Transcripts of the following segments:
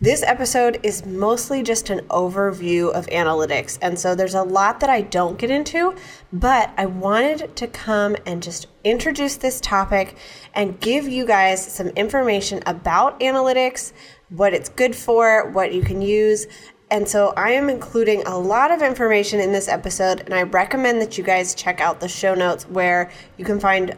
This episode is mostly just an overview of analytics, and so there's a lot that I don't get into, but I wanted to come and just introduce this topic and give you guys some information about analytics, what it's good for, what you can use. And so I am including a lot of information in this episode, and I recommend that you guys check out the show notes where you can find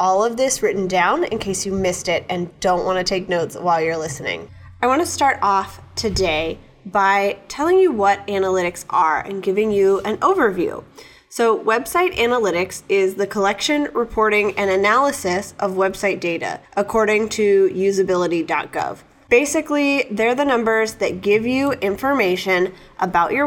all of this written down in case you missed it and don't want to take notes while you're listening. I want to start off today by telling you what analytics are and giving you an overview. So, website analytics is the collection, reporting, and analysis of website data, according to usability.gov. Basically, they're the numbers that give you information about your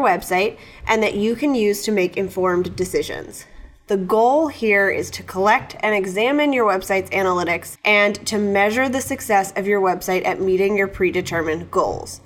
website and that you can use to make informed decisions. The goal here is to collect and examine your website's analytics and to measure the success of your website at meeting your predetermined goals.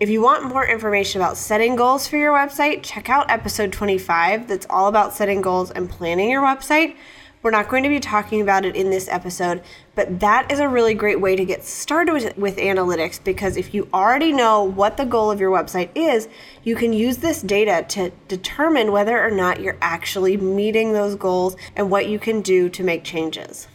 If you want more information about setting goals for your website, check out episode 25 that's all about setting goals and planning your website. We're not going to be talking about it in this episode, but that is a really great way to get started with, with, analytics because if you already know what the goal of your website is, you can use this data to determine whether or not you're actually meeting those goals and what you can do to make changes.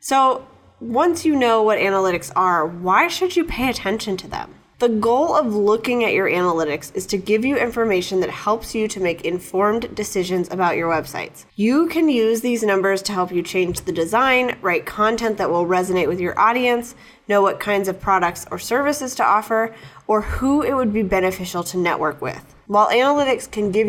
So, once you know what analytics are, why should you pay attention to them? The goal of looking at your analytics is to give you information that helps you to make informed decisions about your websites. You can use these numbers to help you change the design, write content that will resonate with your audience, know what kinds of products or services to offer, or who it would be beneficial to network with. While analytics can give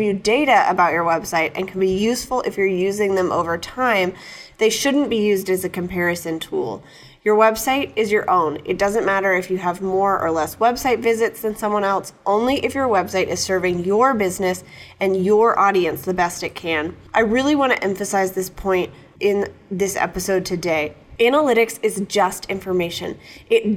you data about your website and can be useful if you're using them over time, they shouldn't be used as a comparison tool. Your website is your own. It doesn't matter if you have more or less website visits than someone else, only if your website is serving your business and your audience the best it can. I really want to emphasize this point in this episode today. Analytics is just information. It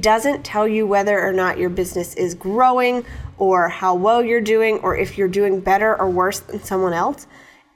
doesn't tell you whether or not your business is growing or how well you're doing or if you're doing better or worse than someone else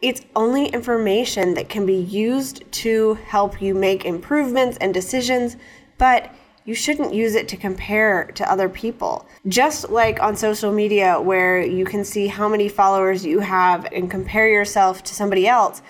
it's only information that can be used to help you make improvements and decisions, but you shouldn't use it to compare to other people. Just like on social media, where you can see how many followers you have and compare yourself to somebody else,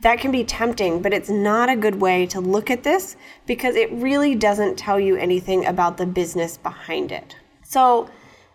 that can be tempting, but it's not a good way to look at this because it really doesn't tell you anything about the business behind it. So,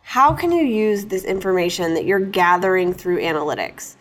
how can you use this information that you're gathering through analytics?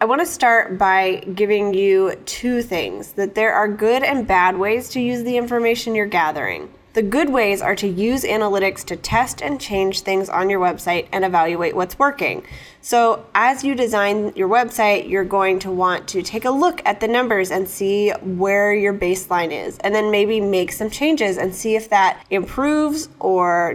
I want to start by giving you two things that there are good and bad ways to use the information you're gathering. The good ways are to use analytics to test and change things on your website and evaluate what's working. So, as you design your website, you're going to want to take a look at the numbers and see where your baseline is, and then maybe make some changes and see if that improves or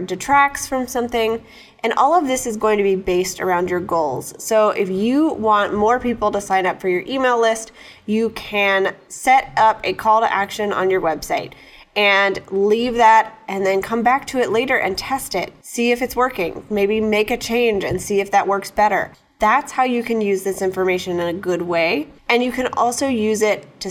detracts from something. And all of this is going to be based around your goals. So if you want more people to sign up for your email list, you can set up a call to action on your website and leave that and then come back to it later and test it. See if it's working. Maybe make a change and see if that works better. That's how you can use this information in a good way. And you can also use it to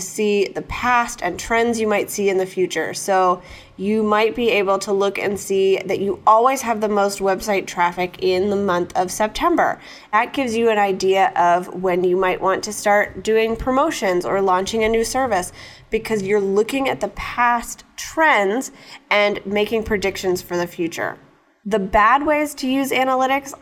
see the past and trends you might see in the future. So you might be able to look and see that you always have the most website traffic in the month of September. That gives you an idea of when you might want to start doing promotions or launching a new service because you're looking at the past trends and making predictions for the future. The bad ways to use analytics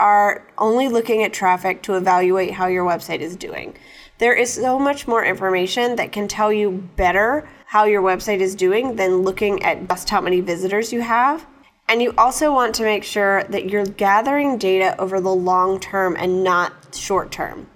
are only looking at traffic to evaluate how your website is doing. There is so much more information that can tell you better how your website is doing than looking at just how many visitors you have. And you also want to make sure that you're gathering data over the long term and not short term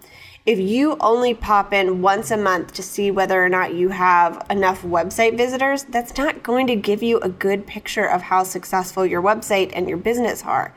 if you only pop in once a month to see whether or not you have enough website visitors, that's not going to give you a good picture of how successful your website and your business are.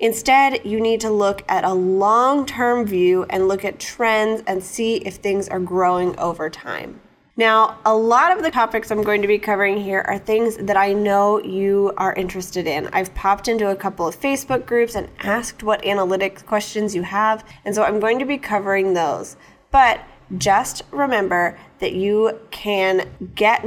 Instead, you need to look at a long term view and look at trends and see if things are growing over time. Now, a lot of the topics I'm going to be covering here are things that I know you are interested in. I've popped into a couple of Facebook groups and asked what analytics questions you have, and so I'm going to be covering those. But just remember that you can get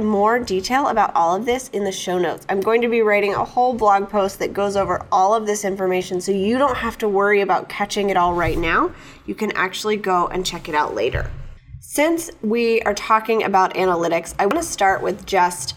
more detail about all of this in the show notes. I'm going to be writing a whole blog post that goes over all of this information so you don't have to worry about catching it all right now. You can actually go and check it out later. Since we are talking about analytics, I want to start with just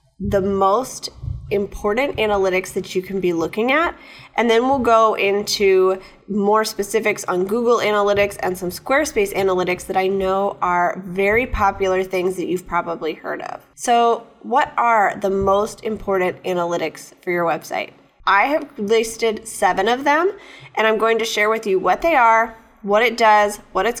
the most important analytics that you can be looking at. And then we'll go into more specifics on Google Analytics and some Squarespace analytics that I know are very popular things that you've probably heard of. So, what are the most important analytics for your website? I have listed seven of them, and I'm going to share with you what they are, what it does, what it's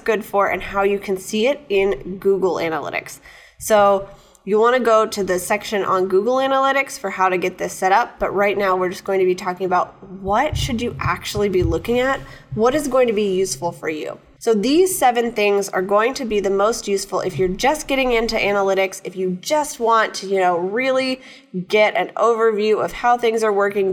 good for, and how you can see it in Google Analytics. So you want to go to the section on Google Analytics for how to get this set up, but right now we're just going to be talking about what should you actually be looking at? What is going to be useful for you? So these seven things are going to be the most useful if you're just getting into analytics, if you just want to, you know, really get an overview of how things are working,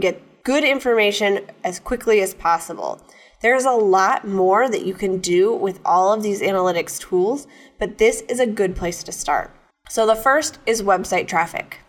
get good information as quickly as possible. There's a lot more that you can do with all of these analytics tools, but this is a good place to start. So the first is website traffic.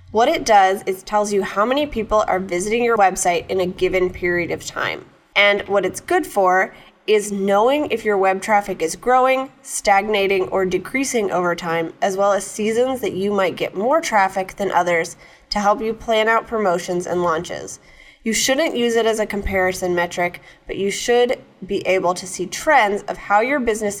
What it does is tells you how many people are visiting your website in a given period of time. And what it's good for is knowing if your web traffic is growing, stagnating, or decreasing over time, as well as seasons that you might get more traffic than others to help you plan out promotions and launches. You shouldn't use it as a comparison metric, but you should be able to see trends of how your business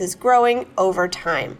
is growing over time.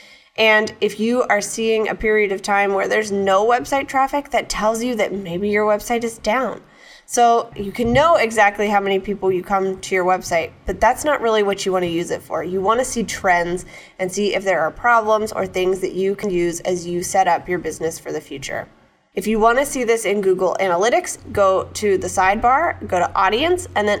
And if you are seeing a period of time where there's no website traffic, that tells you that maybe your website is down. So you can know exactly how many people you come to your website, but that's not really what you want to use it for. You want to see trends and see if there are problems or things that you can use as you set up your business for the future. If you want to see this in Google Analytics, go to the sidebar, go to Audience, and then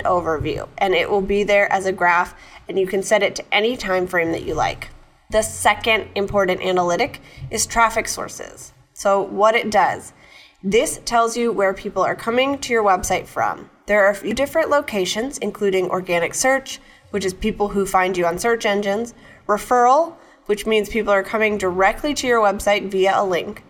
Overview, and it will be there as a graph, and you can set it to any time frame that you like. The second important analytic is traffic sources. So, what it does, this tells you where people are coming to your website from. There are a few different locations, including organic search, which is people who find you on search engines, referral, which means people are coming directly to your website via a link,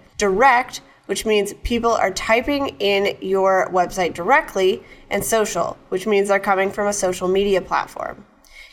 direct, which means people are typing in your website directly, and social, which means they're coming from a social media platform.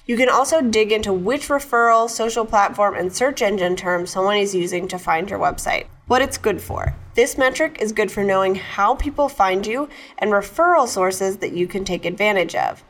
You can also dig into which referral, social platform, and search engine term someone is using to find your website. What it's good for. This metric is good for knowing how people find you and referral sources that you can take advantage of.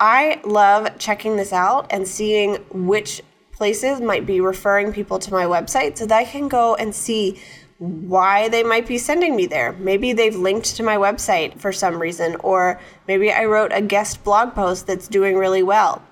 I love checking this out and seeing which places might be referring people to my website so that I can go and see why they might be sending me there. Maybe they've linked to my website for some reason, or maybe I wrote a guest blog post that's doing really well.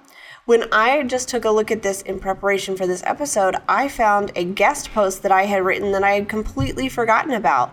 When I just took a look at this in preparation for this episode, I found a guest post that I had written that I had completely forgotten about.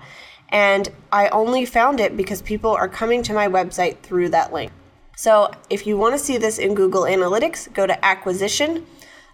And I only found it because people are coming to my website through that link. So if you want to see this in Google Analytics, go to acquisition,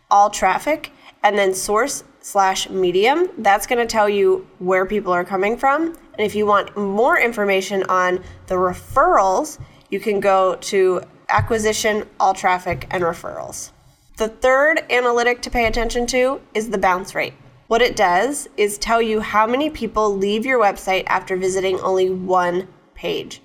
all traffic, and then source slash medium. That's going to tell you where people are coming from. And if you want more information on the referrals, you can go to acquisition, all traffic, and referrals. The third analytic to pay attention to is the bounce rate. What it does is tell you how many people leave your website after visiting only one page.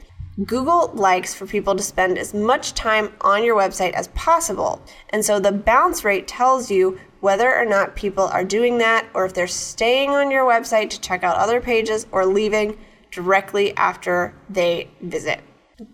Google likes for people to spend as much time on your website as possible, and so the bounce rate tells you whether or not people are doing that or if they're staying on your website to check out other pages or leaving directly after they visit.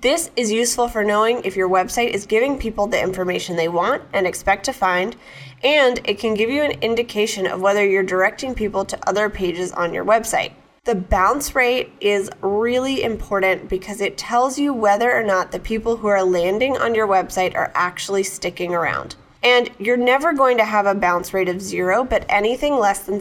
This is useful for knowing if your website is giving people the information they want and expect to find, and it can give you an indication of whether you're directing people to other pages on your website. The bounce rate is really important because it tells you whether or not the people who are landing on your website are actually sticking around. And you're never going to have a bounce rate of zero, but anything less than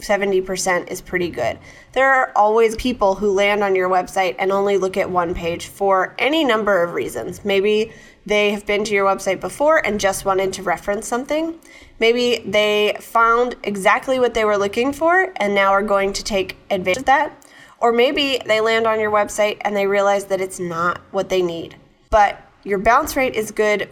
70% is pretty good. There are always people who land on your website and only look at one page for any number of reasons. Maybe they have been to your website before and just wanted to reference something. Maybe they found exactly what they were looking for and now are going to take advantage of that. Or maybe they land on your website and they realize that it's not what they need. But your bounce rate is good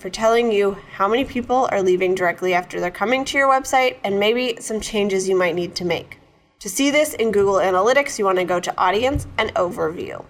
for telling you how many people are leaving directly after they're coming to your website and maybe some changes you might need to make. To see this in Google Analytics, you want to go to Audience and Overview.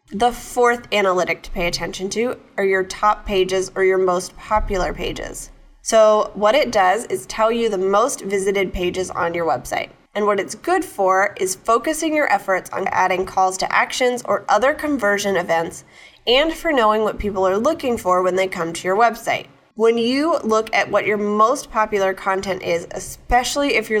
The fourth analytic to pay attention to are your top pages or your most popular pages. So, what it does is tell you the most visited pages on your website. And what it's good for is focusing your efforts on adding calls to actions or other conversion events and for knowing what people are looking for when they come to your website. When you look at what your most popular content is, especially if you're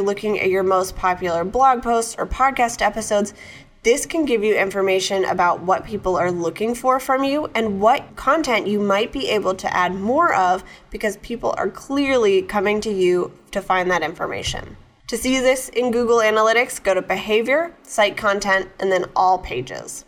looking at your most popular blog posts or podcast episodes, this can give you information about what people are looking for from you and what content you might be able to add more of because people are clearly coming to you to find that information. To see this in Google Analytics, go to Behavior, Site Content, and then All Pages.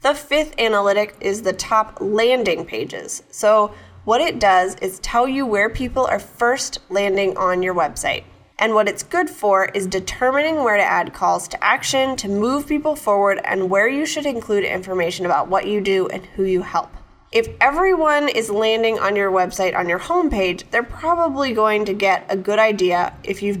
The fifth analytic is the top landing pages. So, what it does is tell you where people are first landing on your website. And what it's good for is determining where to add calls to action to move people forward and where you should include information about what you do and who you help. If everyone is landing on your website on your homepage, they're probably going to get a good idea, if you've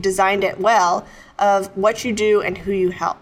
designed it well, of what you do and who you help.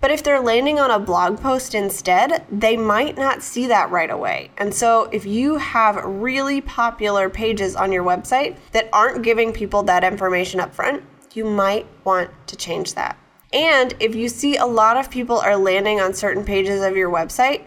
But if they're landing on a blog post instead, they might not see that right away. And so, if you have really popular pages on your website that aren't giving people that information up front, you might want to change that. And if you see a lot of people are landing on certain pages of your website,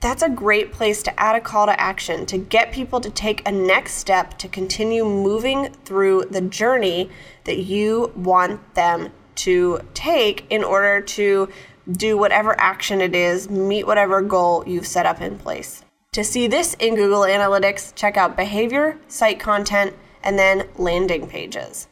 that's a great place to add a call to action to get people to take a next step to continue moving through the journey that you want them to take in order to do whatever action it is, meet whatever goal you've set up in place. To see this in Google Analytics, check out behavior, site content, and then landing pages.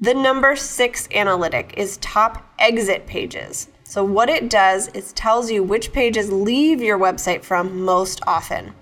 The number six analytic is top exit pages. So, what it does is tells you which pages leave your website from most often.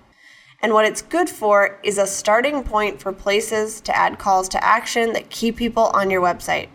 And what it's good for is a starting point for places to add calls to action that keep people on your website.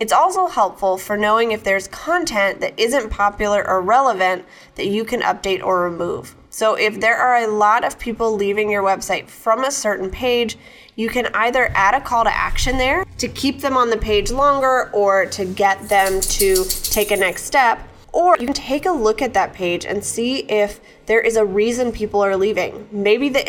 It's also helpful for knowing if there's content that isn't popular or relevant that you can update or remove. So, if there are a lot of people leaving your website from a certain page, you can either add a call to action there to keep them on the page longer or to get them to take a next step. Or you can take a look at that page and see if there is a reason people are leaving. Maybe the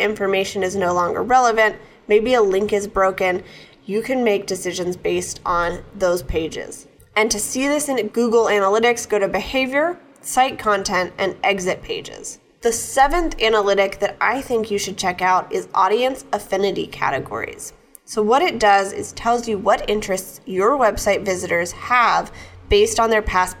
information is no longer relevant, maybe a link is broken you can make decisions based on those pages. And to see this in Google Analytics, go to Behavior, Site Content, and Exit Pages. The seventh analytic that I think you should check out is Audience Affinity Categories. So, what it does is tells you what interests your website visitors have based on their past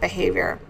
behavior.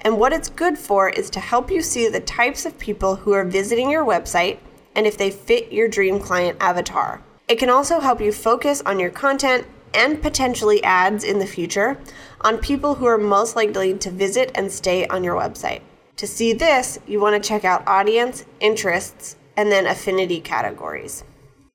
And what it's good for is to help you see the types of people who are visiting your website and if they fit your dream client avatar. It can also help you focus on your content and potentially ads in the future on people who are most likely to visit and stay on your website. To see this, you want to check out audience, interests, and then affinity categories.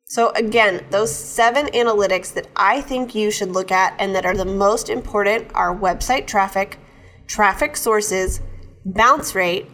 So, again, those seven analytics that I think you should look at and that are the most important are website traffic, traffic sources, bounce rate,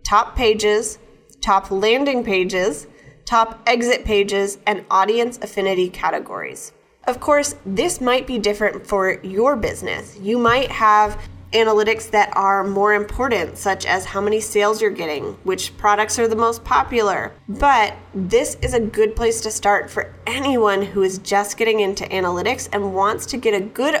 top pages, top landing pages, top exit pages, and audience affinity categories. Of course, this might be different for your business. You might have analytics that are more important, such as how many sales you're getting, which products are the most popular. But this is a good place to start for anyone who is just getting into analytics and wants to get a good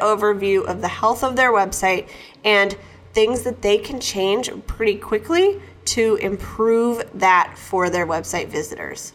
overview of the health of their website and things that they can change pretty quickly to improve that for their website visitors.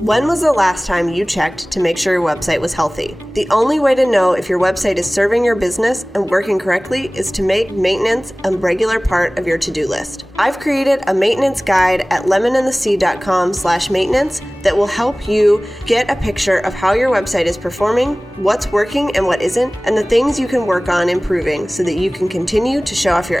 When was the last time you checked to make sure your website was healthy? The only way to know if your website is serving your business and working correctly is to make maintenance a regular part of your to-do list. I've created a maintenance guide at lemonandthesea.com slash maintenance that will help you get a picture of how your website is performing, what's working and what isn't, and the things you can work on improving so that you can continue to show off your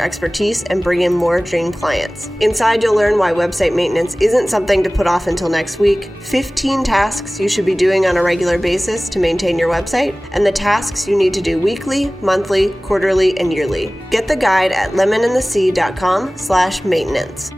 expertise and bring in more dream clients. Inside, you'll learn why website maintenance isn't something to put off until next week, 15 tasks you should be doing on a regular basis to maintain your website, and the tasks you need to do weekly, monthly, quarterly, and yearly. Get the guide at lemonandthesea.com slash maintenance.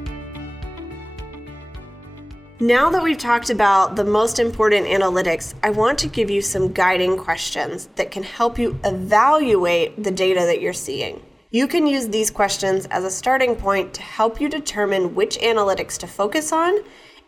Now that we've talked about the most important analytics, I want to give you some guiding questions that can help you evaluate the data that you're seeing. You can use these questions as a starting point to help you determine which analytics to focus on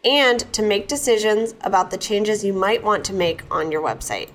and to make decisions about the changes you might want to make on your website.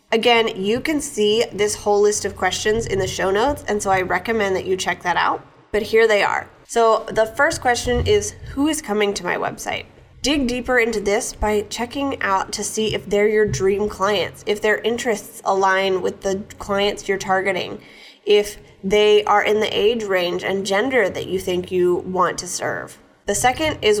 Again, you can see this whole list of questions in the show notes, and so I recommend that you check that out. But here they are. So, the first question is Who is coming to my website? Dig deeper into this by checking out to see if they're your dream clients, if their interests align with the clients you're targeting, if they are in the age range and gender that you think you want to serve. The second is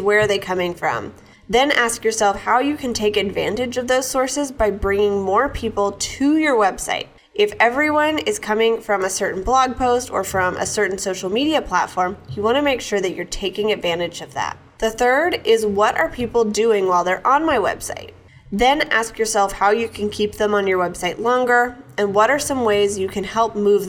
where are they coming from? Then ask yourself how you can take advantage of those sources by bringing more people to your website. If everyone is coming from a certain blog post or from a certain social media platform, you want to make sure that you're taking advantage of that. The third is what are people doing while they're on my website? Then ask yourself how you can keep them on your website longer and what are some ways you can help move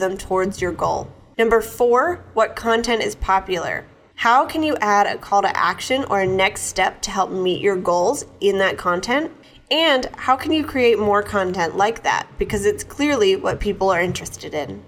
them towards your goal. Number four, what content is popular? How can you add a call to action or a next step to help meet your goals in that content? And how can you create more content like that? Because it's clearly what people are interested in.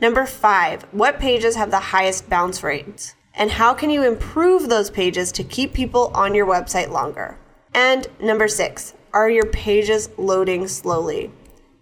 Number five, what pages have the highest bounce rates? And how can you improve those pages to keep people on your website longer? And number six, are your pages loading slowly?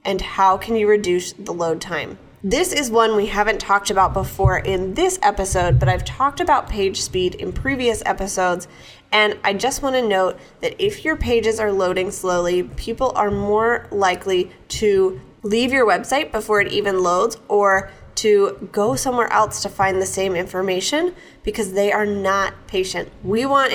And how can you reduce the load time? This is one we haven't talked about before in this episode, but I've talked about page speed in previous episodes. And I just want to note that if your pages are loading slowly, people are more likely to leave your website before it even loads or to go somewhere else to find the same information because they are not patient. We want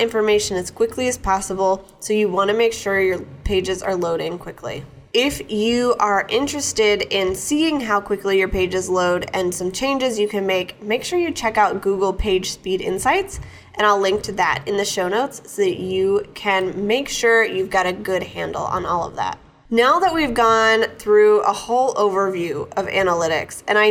information as quickly as possible, so you want to make sure your pages are loading quickly. If you are interested in seeing how quickly your pages load and some changes you can make, make sure you check out Google PageSpeed Insights, and I'll link to that in the show notes so that you can make sure you've got a good handle on all of that. Now that we've gone through a whole overview of analytics, and I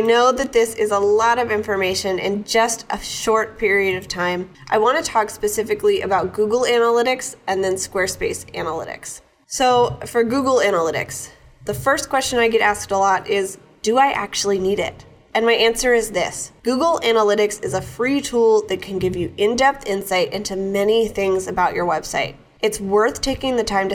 know that this is a lot of information in just a short period of time, I want to talk specifically about Google Analytics and then Squarespace Analytics. So, for Google Analytics, the first question I get asked a lot is Do I actually need it? And my answer is this Google Analytics is a free tool that can give you in depth insight into many things about your website. It's worth taking the time to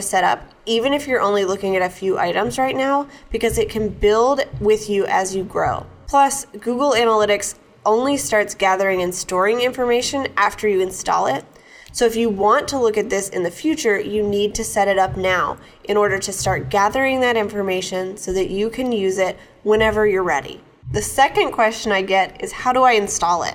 set up, even if you're only looking at a few items right now, because it can build with you as you grow. Plus, Google Analytics only starts gathering and storing information after you install it, so if you want to look at this in the future, you need to set it up now in order to start gathering that information so that you can use it whenever you're ready. The second question I get is how do I install it?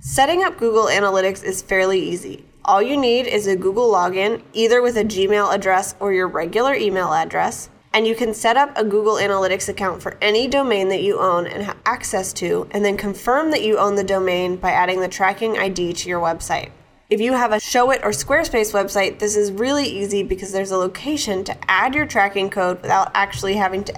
Setting up Google Analytics is fairly easy. All you need is a Google login, either with a Gmail address or your regular email address, and you can set up a Google Analytics account for any domain that you own and have access to, and then confirm that you own the domain by adding the tracking ID to your website. If you have a Showit or Squarespace website, this is really easy because there's a location to add your tracking code without actually having to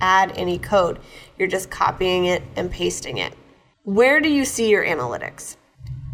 add any code. You're just copying it and pasting it. Where do you see your analytics?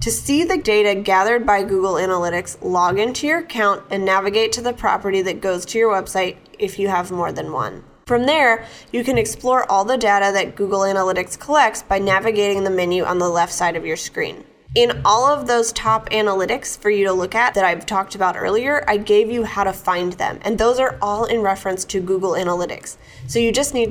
To see the data gathered by Google Analytics, log into your account and navigate to the property that goes to your website if you have more than one. From there, you can explore all the data that Google Analytics collects by navigating the menu on the left side of your screen. In all of those top analytics for you to look at that I've talked about earlier, I gave you how to find them, and those are all in reference to Google Analytics. So you just need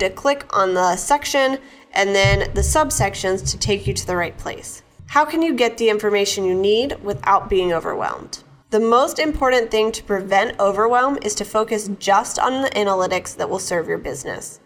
to click on the section and then the subsections to take you to the right place. How can you get the information you need without being overwhelmed? The most important thing to prevent overwhelm is to focus just on the analytics that will serve your business.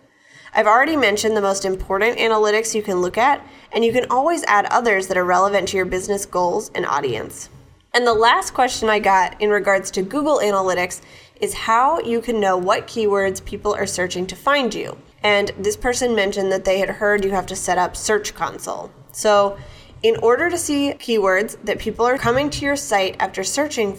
I've already mentioned the most important analytics you can look at, and you can always add others that are relevant to your business goals and audience. And the last question I got in regards to Google Analytics is how you can know what keywords people are searching to find you. And this person mentioned that they had heard you have to set up Search Console. So, in order to see keywords that people are coming to your site after searching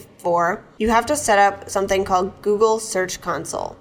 for, you have to set up something called Google Search Console.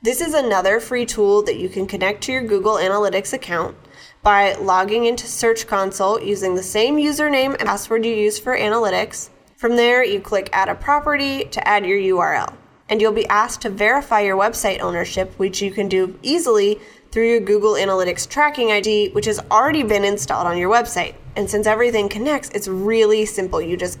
This is another free tool that you can connect to your Google Analytics account by logging into Search Console using the same username and password you use for analytics. From there, you click Add a Property to add your URL. And you'll be asked to verify your website ownership, which you can do easily through your Google Analytics tracking ID, which has already been installed on your website. And since everything connects, it's really simple. You just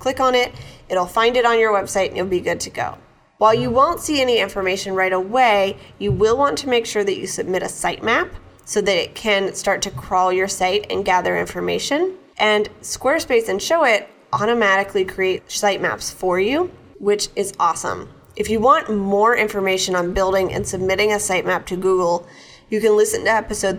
click on it, it'll find it on your website, and you'll be good to go. While you won't see any information right away, you will want to make sure that you submit a sitemap so that it can start to crawl your site and gather information. And Squarespace and Showit automatically create sitemaps for you, which is awesome. If you want more information on building and submitting a sitemap to Google, you can listen to episode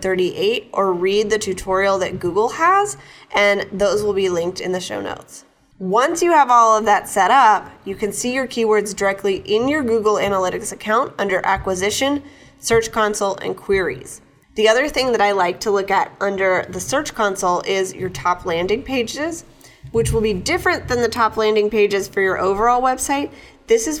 38 or read the tutorial that Google has, and those will be linked in the show notes. Once you have all of that set up, you can see your keywords directly in your Google Analytics account under Acquisition, Search Console, and Queries. The other thing that I like to look at under the Search Console is your top landing pages, which will be different than the top landing pages for your overall website. This is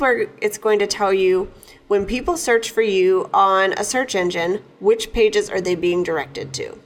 where it's going to tell you when people search for you on a search engine, which pages are they being directed to.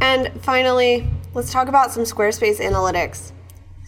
And finally, let's talk about some Squarespace analytics.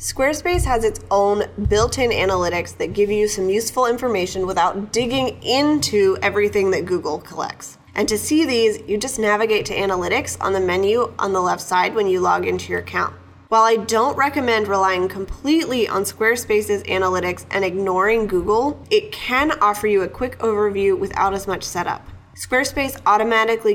Squarespace has its own built in analytics that give you some useful information without digging into everything that Google collects. And to see these, you just navigate to Analytics on the menu on the left side when you log into your account. While I don't recommend relying completely on Squarespace's analytics and ignoring Google, it can offer you a quick overview without as much setup. Squarespace automatically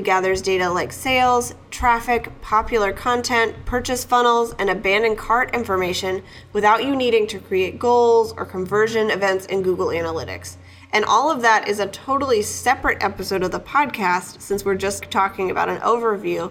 gathers data like sales, traffic, popular content, purchase funnels, and abandoned cart information without you needing to create goals or conversion events in Google Analytics. And all of that is a totally separate episode of the podcast since we're just talking about an overview.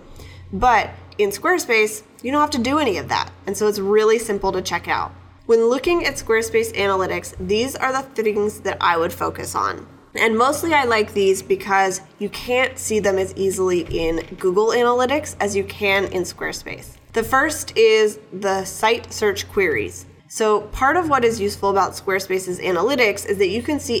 But in Squarespace, you don't have to do any of that. And so it's really simple to check out. When looking at Squarespace Analytics, these are the things that I would focus on. And mostly I like these because you can't see them as easily in Google Analytics as you can in Squarespace. The first is the site search queries. So, part of what is useful about Squarespace's analytics is that you can see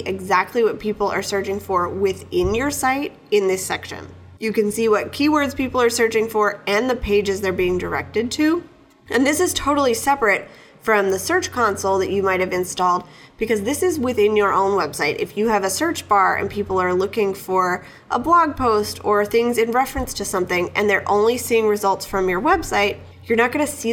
exactly what people are searching for within your site in this section. You can see what keywords people are searching for and the pages they're being directed to. And this is totally separate from the search console that you might have installed because this is within your own website. If you have a search bar and people are looking for a blog post or things in reference to something and they're only seeing results from your website, you're not going to see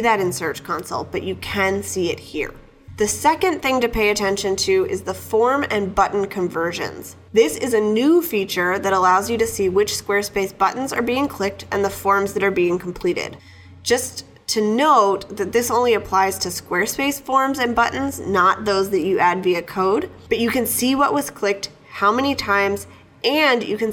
that in Search Console, but you can see it here. The second thing to pay attention to is the form and button conversions. This is a new feature that allows you to see which Squarespace buttons are being clicked and the forms that are being completed. Just to note that this only applies to Squarespace forms and buttons, not those that you add via code, but you can see what was clicked, how many times, and you can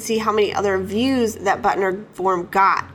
see how many other views that button or form got.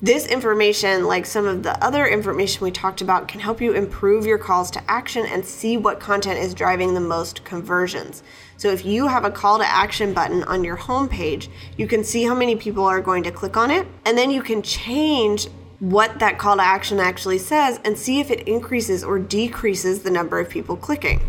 This information, like some of the other information we talked about, can help you improve your calls to action and see what content is driving the most conversions. So, if you have a call to action button on your homepage, you can see how many people are going to click on it, and then you can change what that call to action actually says and see if it increases or decreases the number of people clicking.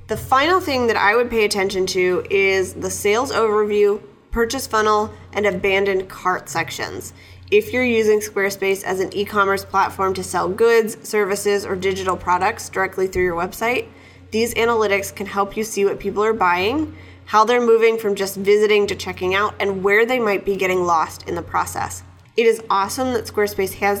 The final thing that I would pay attention to is the sales overview, purchase funnel, and abandoned cart sections. If you're using Squarespace as an e commerce platform to sell goods, services, or digital products directly through your website, these analytics can help you see what people are buying, how they're moving from just visiting to checking out, and where they might be getting lost in the process. It is awesome that Squarespace has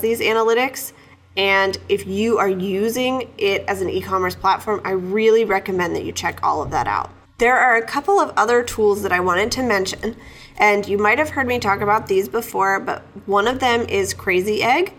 these analytics. And if you are using it as an e commerce platform, I really recommend that you check all of that out. There are a couple of other tools that I wanted to mention, and you might have heard me talk about these before, but one of them is Crazy Egg.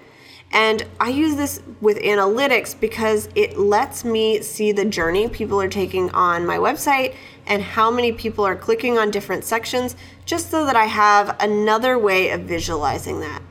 And I use this with analytics because it lets me see the journey people are taking on my website and how many people are clicking on different sections, just so that I have another way of visualizing that.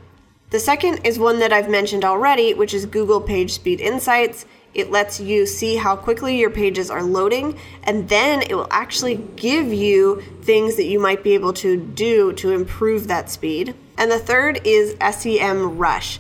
The second is one that I've mentioned already, which is Google PageSpeed Insights. It lets you see how quickly your pages are loading, and then it will actually give you things that you might be able to do to improve that speed. And the third is SEMrush.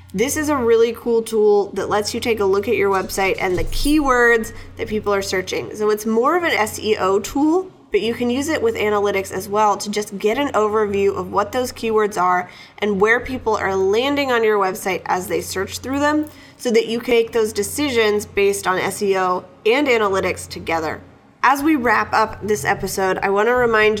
This is a really cool tool that lets you take a look at your website and the keywords that people are searching. So it's more of an SEO tool, but you can use it with analytics as well to just get an overview of what those keywords are and where people are landing on your website as they search through them so that you can make those decisions based on SEO and analytics together. As we wrap up this episode, I want to remind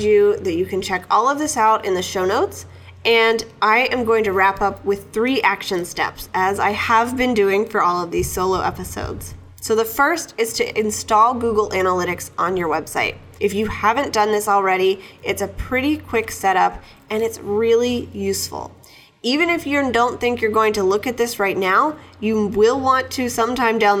you that you can check all of this out in the show notes. And I am going to wrap up with three action steps, as I have been doing for all of these solo episodes. So, the first is to install Google Analytics on your website. If you haven't done this already, it's a pretty quick setup and it's really useful. Even if you don't think you're going to look at this right now, you will want to sometime down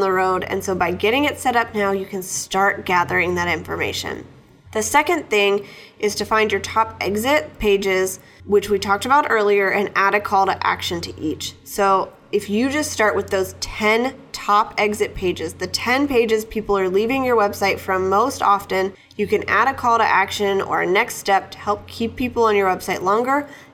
the road. And so, by getting it set up now, you can start gathering that information. The second thing is to find your top exit pages, which we talked about earlier, and add a call to action to each. So if you just start with those 10 top exit pages, the 10 pages people are leaving your website from most often, you can add a call to action or a next step to help keep people on your website longer.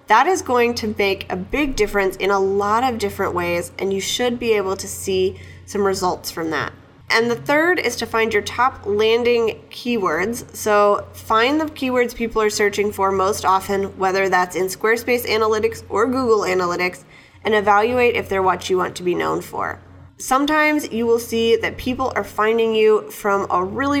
That is going to make a big difference in a lot of different ways, and you should be able to see some results from that. And the third is to find your top landing keywords. So find the keywords people are searching for most often, whether that's in Squarespace Analytics or Google Analytics, and evaluate if they're what you want to be known for. Sometimes you will see that people are finding you from a really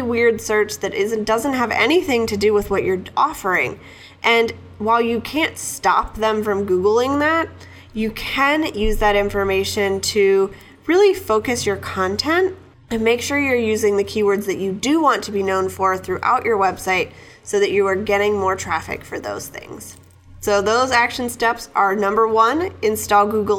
weird search that isn't doesn't have anything to do with what you're offering. And while you can't stop them from googling that, you can use that information to really focus your content and make sure you're using the keywords that you do want to be known for throughout your website so that you are getting more traffic for those things. So, those action steps are number one, install Google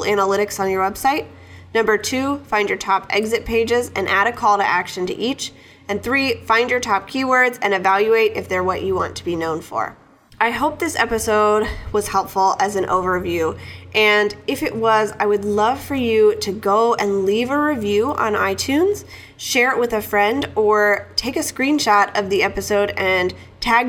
Analytics on your website. Number two, find your top exit pages and add a call to action to each. And three, find your top keywords and evaluate if they're what you want to be known for. I hope this episode was helpful as an overview. And if it was, I would love for you to go and leave a review on iTunes, share it with a friend, or take a screenshot of the episode and tag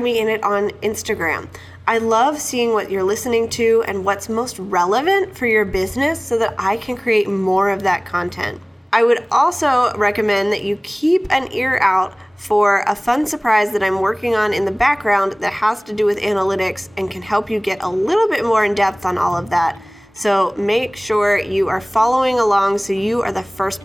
me in it on Instagram. I love seeing what you're listening to and what's most relevant for your business so that I can create more of that content. I would also recommend that you keep an ear out for a fun surprise that I'm working on in the background that has to do with analytics and can help you get a little bit more in depth on all of that. So make sure you are following along so you are the first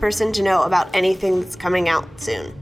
person to know about anything that's coming out soon.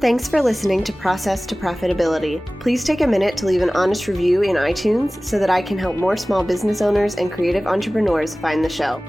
Thanks for listening to Process to Profitability. Please take a minute to leave an honest review in iTunes so that I can help more small business owners and creative entrepreneurs find the show.